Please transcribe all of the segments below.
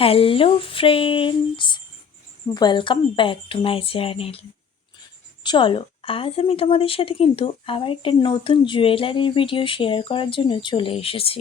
Hello friends welcome back to my channel চলো, আজ আমি তোমাদের সাথে কিন্তু আবার একটা নতুন জুয়েলারির ভিডিও শেয়ার করার জন্য চলে এসেছি।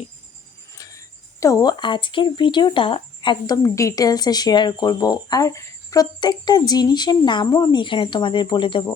তো আজকের ভিডিওটা একদম ডিটেলসে শেয়ার করব আর প্রত্যেকটা জিনিসের নামও আমি এখানে তোমাদের বলে দেবো।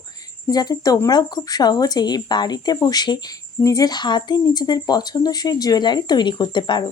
যাতে তোমরাও খুব সহজেই বাড়িতে বসে নিজের হাতে নিজেদের পছন্দসই জুয়েলারি তৈরি করতে পারো।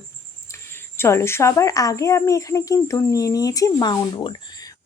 চলো সবার আগে আমি এখানে কিন্তু নিয়ে নিয়েছি মাউন্ট বোর্ড।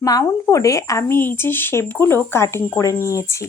মাউন্ট বোর্ডে আমি এই যে শেপগুলো কাটিং করে নিয়েছি,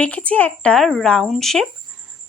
রেখেছি একটা রাউন্ড শেপ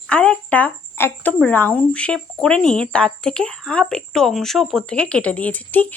আর একটা একদম রাউন্ড শেপ করে নিয়ে তার থেকে হাফ একটু অংশ ওপর থেকে কেটে দিয়েছি। ঠিক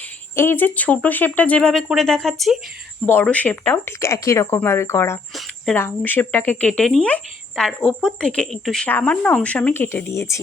এই যে ছোট শেপটা যেভাবে করে দেখাচ্ছি, বড় শেপটাও ঠিক একই রকমভাবে করা। রাউন্ড শেপটাকে কেটে নিয়ে তার ওপর থেকে একটু সামান্য অংশ আমি কেটে দিয়েছি।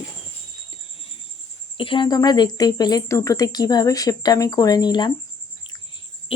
এখানে তোমরা দেখতেই পেলে দুটোতে কীভাবে শেপটা আমি করে নিলাম।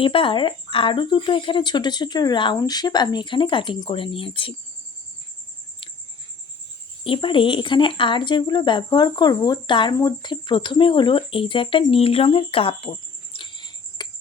এবার আরও দুটো এখানে ছোট ছোট রাউন্ড শেপ আমি এখানে কাটিং করে নিয়েছি। এবারে এখানে আর যেগুলো ব্যবহার করব, তার মধ্যে প্রথমে হলো এই যে একটা নীল রঙের কাপড়।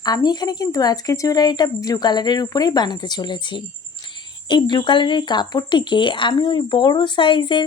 আমি এখানে কিন্তু আজকে জুয়েলারিটা ব্লু কালারের উপরেই বানাতে চলেছি। এই ব্লু কালারের কাপড়টিকে আমি ওই বড় সাইজের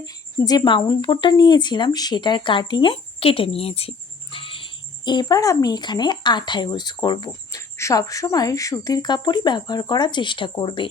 যে মাউন্ট বোর্ডটা নিয়েছিলাম, সেটার কাটিংয়ে কেটে নিয়েছি। এবার আমি এখানে আঠা ইউজ করব। সবসময় সুতির কাপড়ই ব্যবহার করার চেষ্টা করবে।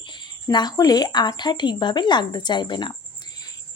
না হলে আঠা ঠিকভাবে লাগতে চাইবে না।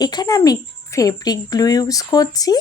এখানে আমি ফেব্রিক গ্লু ইউজ করছি।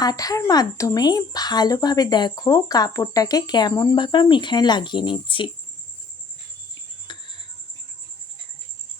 আঠার মাধ্যমে ভালোভাবে দেখো কাপড়টাকে কেমনভাবে আমি এখানে লাগিয়ে নিচ্ছি।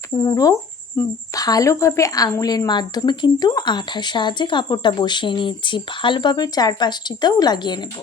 পুরো ভালোভাবে আঙুলের মাধ্যমে কিন্তু আঠার সাহায্যে কাপড়টা বসিয়ে নিচ্ছি ভালোভাবে চারপাশটিতেও লাগিয়ে নেব।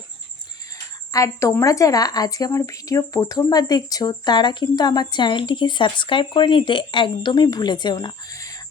আর তোমরা যারা আজকে আমার ভিডিও প্রথমবার দেখছ, তারা কিন্তু আমার চ্যানেলটিকে সাবস্ক্রাইব করে নিতে একদমই ভুলে যেও না।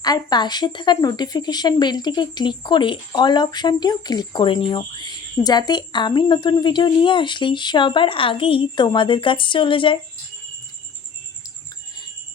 আর পাশে থাকা নোটিফিকেশান বেলটিকে ক্লিক করে অল অপশানটিও ক্লিক করে নিও। যাতে আমি নতুন ভিডিও নিয়ে আসলেই সবার আগেই তোমাদের কাছে চলে যায়।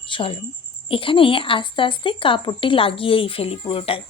চলো। এখানে আস্তে আস্তে কাপড়টি লাগিয়েই ফেলি পুরোটাই।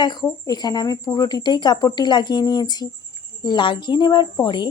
দেখো, এখানে আমি পুরোটিতেই কাপড়টি লাগিয়ে নিয়েছি। লাগিয়ে নেবার পরে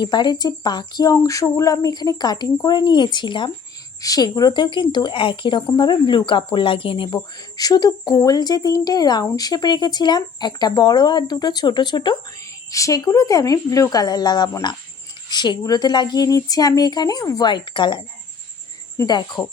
এবারে যে বাকি অংশগুলো আমি এখানে কাটিং করে নিয়েছিলাম, সেগুলোতেও কিন্তু একই রকমভাবে ব্লু কাপড় লাগিয়ে নেব। শুধু গোল যে তিনটে রাউন্ড শেপ রেখেছিলাম, একটা বড় আর দুটো ছোট ছোট সেগুলোতে আমি ব্লু কালার লাগাবো না। সেগুলোতে লাগিয়ে নিচ্ছি আমি এখানে হোয়াইট কালার দেখো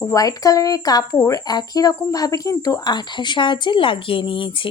হোয়াইট কালারের কাপড় একই রকমভাবে কিন্তু আঠার সাহায্যে লাগিয়ে নিয়েছি।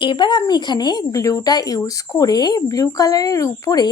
এবার আমি এখানে গ্লুটা ইউজ করে ব্লু কালারের উপরে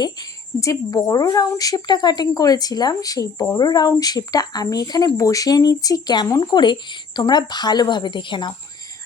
যে বড় রাউন্ড শেপটা কাটিং করেছিলাম, সেই বড় রাউন্ড শেপটা আমি এখানে বসিয়ে নিচ্ছি কেমন করে তোমরা ভালোভাবে দেখে নাও।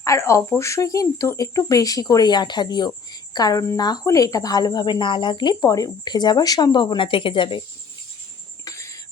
আর অবশ্যই কিন্তু একটু বেশি করেই আঠা দিও। কারণ না হলে এটা ভালোভাবে না লাগলে পরে উঠে যাবার সম্ভাবনা থেকে যাবে।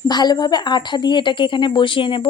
ভালোভাবে আঠা দিয়ে এটাকে এখানে বসিয়ে নেব।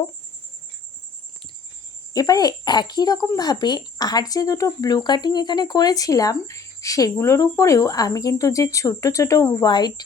এবারে একই রকমভাবে আর যে দুটো ব্লু কাটিং এখানে করেছিলাম, সেগুলোর উপরেও আমি কিন্তু যে ছোট ছোট হোয়াইট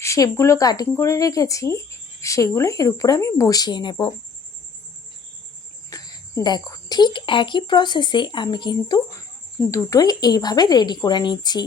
শেপগুলো কাটিং করে রেখেছি, সেগুলো এর উপরে আমি বসিয়ে নেব। দেখো ঠিক একই প্রসেসে আমি কিন্তু দুটোই এইভাবে রেডি করে নিচ্ছি।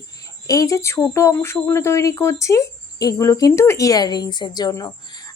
এই যে ছোট অংশগুলো তৈরি করছি, এগুলো কিন্তু ইয়াররিংসের জন্য।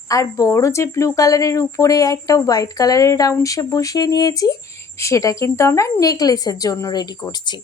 আর বড় যে ব্লু কালারের উপরে একটা হোয়াইট কালারের রাউন্ড শেপ বসিয়ে নিয়েছি, সেটা কিন্তু আমরা নেকলেসের জন্য রেডি করছি।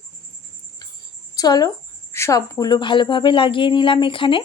চলো, সবগুলো ভালোভাবে লাগিয়ে নিলাম এখানে।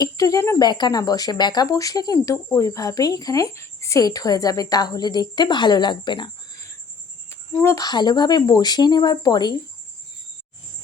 একটু যেন ব্যাকা না বসে ব্যাকা বসলে কিন্তু ওইভাবেই এখানে সেট হয়ে যাবে, তাহলে দেখতে ভালো লাগবে না। পুরো ভালোভাবে বসিয়ে নেবার পরেই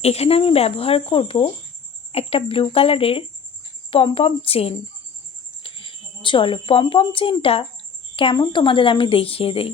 এখানে আমি ব্যবহার করব একটা ব্লু কালারের পম্পম চেন চলো পম্পম চেনটা কেমন তোমাদের আমি দেখিয়ে দেই।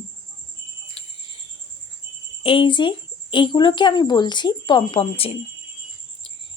এই যে এইগুলোকে আমি বলছি পম্পম চেন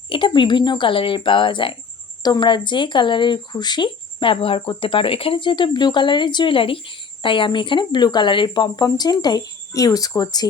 এটা বিভিন্ন কালারের পাওয়া যায়। তোমরা যে কালারের খুশি ব্যবহার করতে পারো। এখানে যেহেতু ব্লু কালারের জুয়েলারি তাই আমি এখানে ব্লু কালারের পম্পম চেনটাই ইউজ করছি।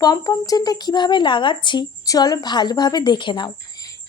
পম্পম চেনটা কীভাবে লাগাচ্ছি, চলো ভালোভাবে দেখে নাও।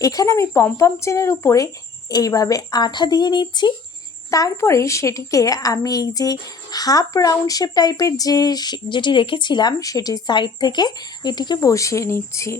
এখানে আমি পম্পম চেনের উপরে এইভাবে আঠা দিয়ে নিচ্ছি। তারপরে সেটিকে আমি এই যে হাফ রাউন্ড শেপ টাইপের যে, যেটি রেখেছিলাম, সেটির সাইড থেকে এটিকে বসিয়ে নিচ্ছি।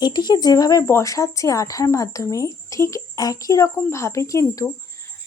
এটিকে যেভাবে বসাচ্ছি আঠার মাধ্যমে, ঠিক একই রকমভাবে কিন্তু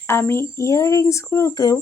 আমি ইয়াররিংসগুলোতেও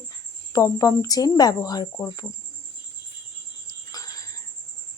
পম্পম চেন ব্যবহার করব।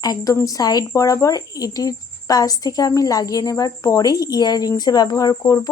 একদম সাইড বরাবর এটির পাশ থেকে আমি লাগিয়ে নেবার পরেই ইয়াররিংসে ব্যবহার করব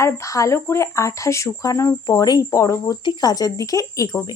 আর ভালো করে আঠা শুকানোর পরেই পরবর্তী কাজের দিকে এগোবে।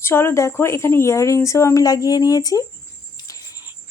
চলো দেখো, এখানে ইয়াররিংসেও আমি লাগিয়ে নিয়েছি।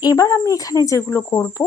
এবার আমি এখানে যেগুলো করব,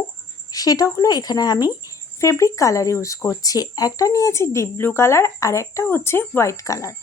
সেটা হলো এখানে আমি ফেব্রিক কালার ইউজ করছি। একটা নিয়েছি ডিপ ব্লু কালার আর একটা হচ্ছে হোয়াইট কালার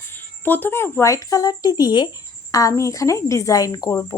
প্রথমে হোয়াইট কালারটি দিয়ে আমি এখানে ডিজাইন করব।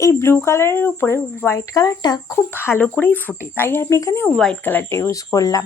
এই ব্লু কালারের উপরে হোয়াইট কালারটা খুব ভালো করেই ফুটে, তাই আমি এখানে হোয়াইট কালারটা ইউজ করলাম।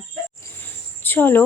চলো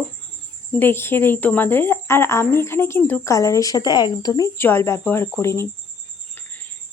দেখিয়ে দিই তোমাদের। আর আমি এখানে কিন্তু কালারের সাথে একদমই জল ব্যবহার করিনি।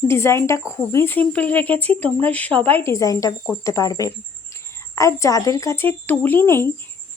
ডিজাইনটা খুবই সিম্পল রেখেছি, তোমরা সবাই ডিজাইনটা করতে পারবে। আর যাদের কাছে তুলি নেই,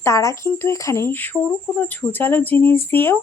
তারা কিন্তু এখানে সরু কোনো ছুচালো জিনিস দিয়েও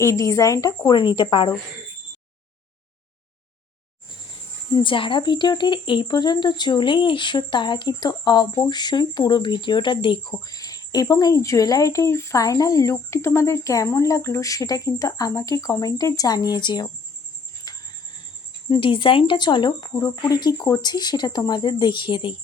এই ডিজাইনটা করে নিতে পারো। যারা ভিডিওটির এই পর্যন্ত চলেই এসো তারা কিন্তু অবশ্যই পুরো ভিডিওটা দেখো। এবং এই জুয়েলারিটির ফাইনাল লুকটি তোমাদের কেমন লাগল, সেটা কিন্তু আমাকে কমেন্টে জানিয়ে যেও। ডিজাইনটা চলো পুরোপুরি কি করছি সেটা তোমাদের দেখিয়ে দিই।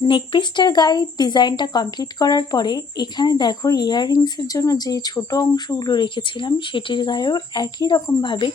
নেকপিসটার গায়ে ডিজাইনটা কমপ্লিট করার পরে, এখানে দেখো ইয়াররিংসের জন্য যে ছোট অংশগুলো রেখেছিলাম, সেটির গায়েও একই রকমভাবে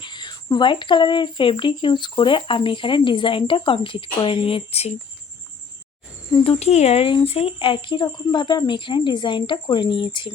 হোয়াইট কালারের ফেব্রিক ইউজ করে আমি এখানে ডিজাইনটা কমপ্লিট করে নিয়েছি। দুটি ইয়াররিংসেই একই রকমভাবে আমি এখানে ডিজাইনটা করে নিয়েছি।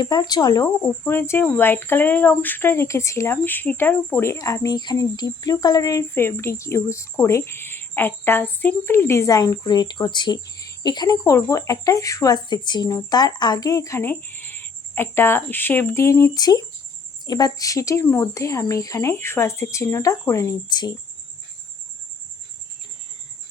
এবার চলো, উপরে যে হোয়াইট কালারের অংশটা রেখেছিলাম, সেটার উপরে আমি এখানে ডিপ ব্লু কালারের ফেব্রিক ইউজ করে একটা সিম্পল ডিজাইন ক্রিয়েট করছি। এখানে করব একটা সুয়াস্তিক চিহ্ন। তার আগে এখানে একটা শেপ দিয়ে নিচ্ছি। এবার সেটির মধ্যে আমি এখানে সুয়াস্তিক চিহ্নটা করে নিচ্ছি।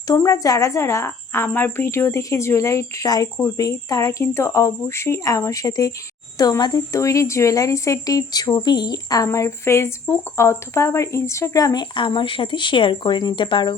তোমরা যারা যারা আমার ভিডিও দেখে জুয়েলারি ট্রাই করবে, তারা কিন্তু অবশ্যই আমার সাথে তোমাদের তৈরি জুয়েলারি সেটটির ছবি আমার ফেসবুক অথবা আমার ইনস্টাগ্রামে আমার সাথে শেয়ার করে নিতে পারো।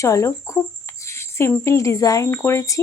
চলো খুব সিম্পল ডিজাইন করেছি।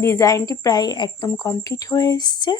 ডিজাইনটি প্রায় একদম কমপ্লিট হয়ে এসছে।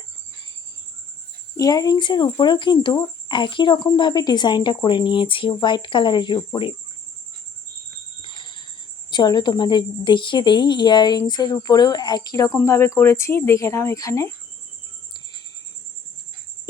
ইয়াররিংসের উপরেও কিন্তু একই রকমভাবে ডিজাইনটা করে নিয়েছি, হোয়াইট কালারের উপরে। চলো তোমাদের দেখিয়ে দেই, ইয়াররিংসের উপরেও একই রকমভাবে করেছি, দেখে নাও এখানে।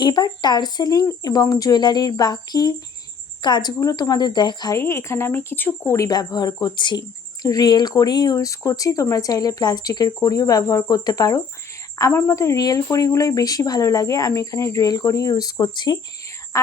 এবার টার্সেলিং এবং জুয়েলারির বাকি কাজগুলো তোমাদের দেখাই, এখানে আমি কিছু কড়ি ব্যবহার করছি। রিয়েল কড়ি ইউজ করছি, তোমরা চাইলে প্লাস্টিকের কড়িও ব্যবহার করতে পারো। আমার মতে রিয়েল কড়িগুলোই বেশি ভালো লাগে, আমি এখানে রিয়েল কড়ি ইউজ করছি।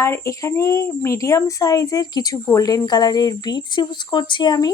আর এখানে মিডিয়াম সাইজের কিছু গোল্ডেন কালারের বিটস ইউজ করছি আমি।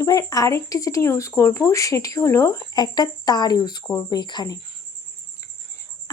এবার আরেকটি যেটি ইউজ করব, সেটি হলো একটা তার ইউজ করব এখানে।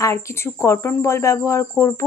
আর কিছু কটন বল ব্যবহার করব।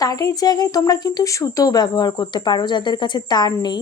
তারের জায়গায় তোমরা কিন্তু সুতোও ব্যবহার করতে পারো, যাদের কাছে তার নেই।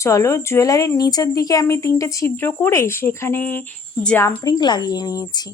চলো, জুয়েলারির নিচের দিকে আমি তিনটে ছিদ্র করে সেখানে জাম্পরিং লাগিয়ে নিয়েছি।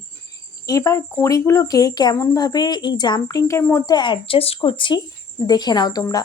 এবার কড়িগুলোকে কেমনভাবে এই জাম্পরিংয়ের মধ্যে অ্যাডজাস্ট করছি, দেখে নাও তোমরা।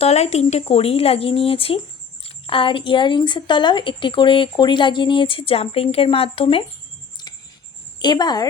তলায় তিনটে কড়ি লাগিয়ে নিয়েছি। আর ইয়াররিংসের তলাও একটি করে কড়ি লাগিয়ে নিয়েছি জাম্পিংয়ের মাধ্যমে। এবার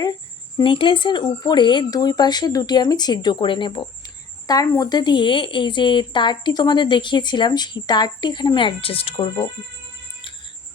নেকলেসের উপরে দুই পাশে দুটি আমি ছিদ্র করে নেব। তার মধ্যে দিয়ে এই যে তারটি তোমাদের দেখিয়েছিলাম, সেই তারটি এখানে আমি অ্যাডজাস্ট করব।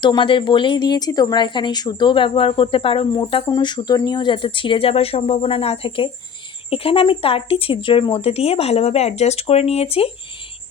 তোমাদের বলেই দিয়েছি, তোমরা এখানে সুতোও ব্যবহার করতে পারো। মোটা কোনো সুতো নিয়েও যাতে ছিঁড়ে যাবার সম্ভাবনা না থাকে। এখানে আমি তারটি ছিদ্রের মধ্যে দিয়ে ভালোভাবে অ্যাডজাস্ট করে নিয়েছি।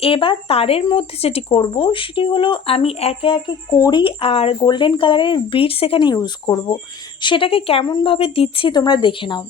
এবার তারের মধ্যে যেটি করব, সেটি হলো আমি একে একে করি আর গোল্ডেন কালারের বিটস এখানে ইউজ করব। সেটাকে কেমনভাবে দিচ্ছি তোমরা দেখে নাও।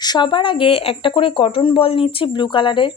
সবার আগে একটা করে কটন বল নিচ্ছি ব্লু কালারের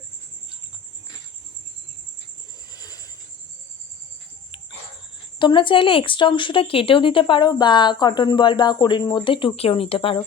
তোমরা চাইলে এক্সট্রা অংশটা কেটেও দিতে পারো বা কটন বল বা কড়ির মধ্যে ঢুকিয়েও নিতে পারো।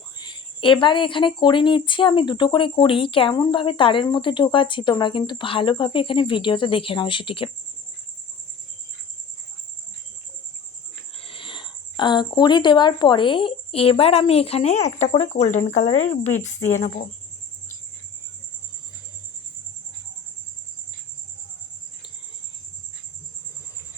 এবারে এখানে করে নিচ্ছি, আমি দুটো করে করি। কেমনভাবে তারের মধ্যে ঢোকাচ্ছি, তোমরা কিন্তু ভালোভাবে এখানে ভিডিওতে দেখে নাও সেটিকে। কড়ি দেওয়ার পরে এবার আমি এখানে একটা করে গোল্ডেন কালারের বিটস দিয়ে নেব।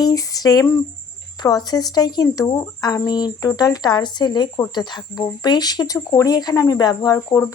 এই সেম প্রসেসটাই কিন্তু আমি টোটাল টার্সেলে করতে থাকব। বেশ কিছু করি এখানে আমি ব্যবহার করব,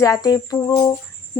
যাতে পুরো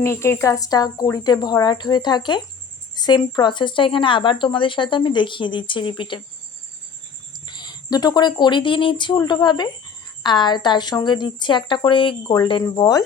নেকের কাজটা কড়িতে ভরাট হয়ে থাকে। সেম প্রসেসটা এখানে আবার তোমাদের সাথে আমি দেখিয়ে দিচ্ছি রিপিটে দুটো করে করি দিয়ে নিচ্ছি উল্টোভাবে, আর তার সঙ্গে দিচ্ছি একটা করে গোল্ডেন বল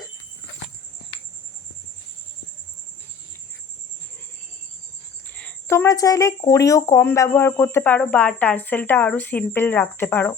তোমরা চাইলে কড়িও কম ব্যবহার করতে পারো বা টার্সেলটা আরও সিম্পল রাখতে পারো।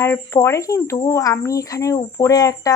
আর পরে কিন্তু আমি এখানে উপরে একটা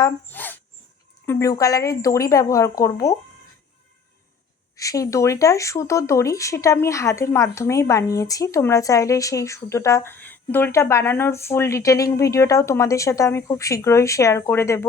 ব্লু কালারের দড়ি ব্যবহার করব। সেই দড়িটা সুতো দড়ি, সেটা আমি হাতের মাধ্যমেই বানিয়েছি। তোমরা চাইলে সেই সুতোটা, দড়িটা বানানোর ফুল ডিটেলিং ভিডিওটাও তোমাদের সাথে আমি খুব শীঘ্রই শেয়ার করে দেব।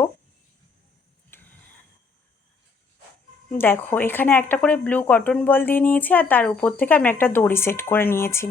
দেখো, এখানে একটা করে ব্লু কটন বল দিয়ে নিয়েছি আর তার উপর থেকে আমি একটা দড়ি সেট করে নিয়েছি।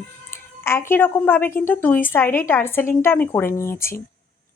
একই রকমভাবে কিন্তু দুই সাইডেই টার্সেলিংটা আমি করে নিয়েছি।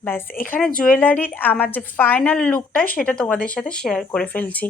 ব্যাস, এখানে জুয়েলারির আমার যে ফাইনাল লুকটা সেটা তোমাদের সাথে শেয়ার করে ফেলছি।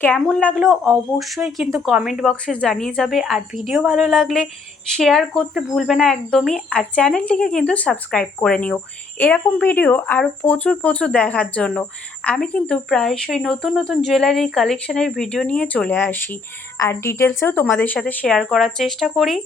কেমন লাগল অবশ্যই কিন্তু কমেন্ট বক্সে জানিয়ে যাবে। আর ভিডিও ভালো লাগলে শেয়ার করতে ভুলবে না একদমই। আর চ্যানেলটিকে কিন্তু সাবস্ক্রাইব করে নিও। এরকম ভিডিও আরও প্রচুর প্রচুর দেখার জন্য। আমি কিন্তু প্রায়শই নতুন নতুন জুয়েলারির কালেকশানের ভিডিও নিয়ে চলে আসি। আর ডিটেলসেও তোমাদের সাথে শেয়ার করার চেষ্টা করি।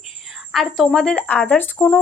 আর তোমাদের আদার্স কোনো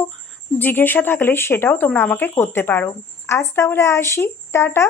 জিজ্ঞাসা থাকলে সেটাও তোমরা আমাকে করতে পারো। আজ তাহলে আসি। টাটা।